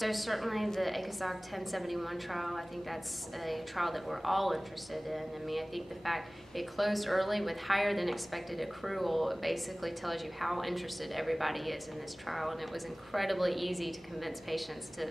So certainly the ACOSOG 1071 trial, I think that's a trial that we're all interested in. I mean, I think the fact it closed early with higher than expected accrual basically tells you how interested everybody is in this trial. And it was incredibly easy to convince patients to,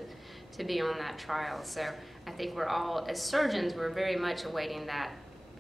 to be on that trial. So I think we're all, as surgeons, we're very much awaiting that,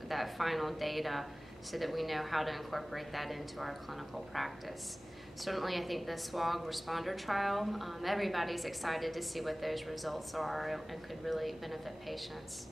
that final data so that we know how to incorporate that into our clinical practice. Certainly, I think the SWOG RxPONDER trial, um, everybody's excited to see what those results are and could really benefit patients.